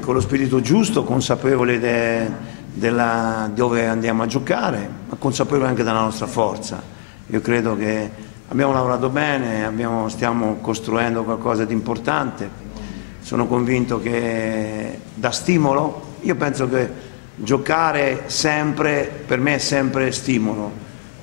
con lo spirito giusto, consapevole de, della, dove andiamo a giocare, ma consapevole anche della nostra forza. Io credo che abbiamo lavorato bene, abbiamo, stiamo costruendo qualcosa di importante, sono convinto che da stimolo, io penso che giocare sempre, per me è sempre stimolo.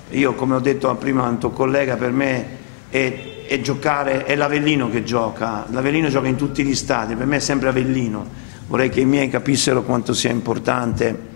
Io come ho detto prima a un tuo collega, per me è e giocare, è l'Avellino che gioca, l'Avellino gioca in tutti gli stadi, per me è sempre Avellino, vorrei che i miei capissero quanto sia importante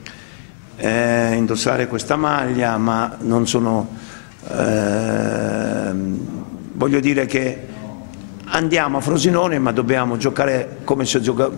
eh, indossare questa maglia, ma non sono, eh, voglio dire che andiamo a Frosinone ma dobbiamo giocare come se, gioca,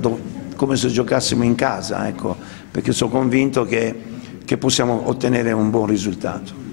come se giocassimo in casa, ecco, perché sono convinto che, che possiamo ottenere un buon risultato.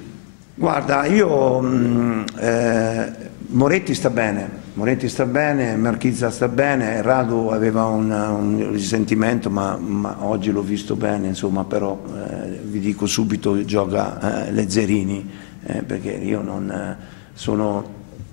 Guarda, io mh, eh, Moretti sta bene, Moretti sta bene, Marchizza sta bene, Radu aveva un, un risentimento ma, ma oggi l'ho visto bene, insomma, però eh, vi dico subito gioca eh, Lezzerini eh, perché io non eh, sono,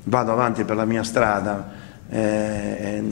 vado avanti per la mia strada eh,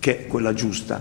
che è quella giusta,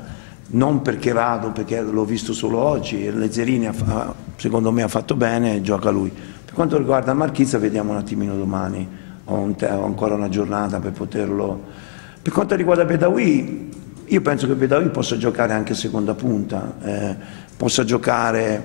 non perché Radu, perché l'ho visto solo oggi, Lezzerini ha, secondo me ha fatto bene, gioca lui. Per quanto riguarda Marchizza vediamo un attimino domani. Ho, un ho ancora una giornata per poterlo... Per quanto riguarda Bedawi, io penso che Bedawi possa giocare anche seconda punta, eh, possa, giocare,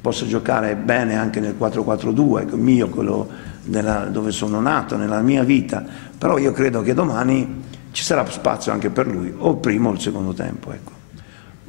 possa giocare bene anche nel 4-4-2, mio, quello nella, dove sono nato, nella mia vita, però io credo che domani ci sarà spazio anche per lui, o il primo o il secondo tempo. Ecco.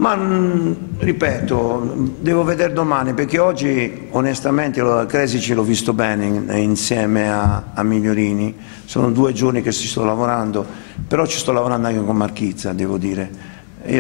Ma mm, ripeto, devo vedere domani perché oggi onestamente Cresici l'ho visto bene insieme a, a, Migliorini, sono due giorni che ci sto lavorando, però ci sto lavorando anche con Marchizza, devo dire.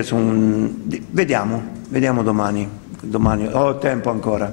Son, vediamo, vediamo domani, domani, ho tempo ancora.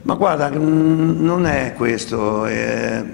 Ma guarda, mm, non è questo. Eh,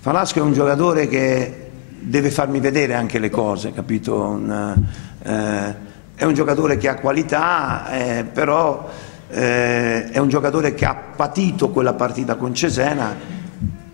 Falasco è un giocatore che deve farmi vedere anche le cose, capito? Una, eh, è un giocatore che ha qualità, eh, però eh, è un giocatore che ha patito quella partita con Cesena.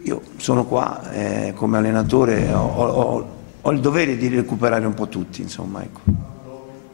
Io sono qua eh, come allenatore, ho, ho, ho, il dovere di recuperare un po' tutti, insomma, ecco.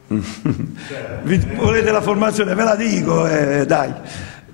Volete la formazione? Ve la dico, eh, dai.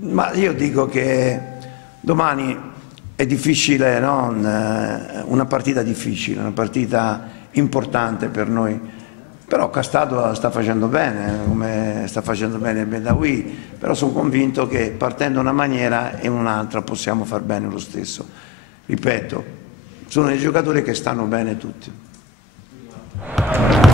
Ma io dico che domani è difficile, no? Eh, una partita difficile, una partita importante per noi però Castato sta facendo bene, come sta facendo bene il Bedawi, però sono convinto che partendo una maniera e un'altra possiamo far bene lo stesso. Ripeto, sono dei giocatori che stanno bene tutti.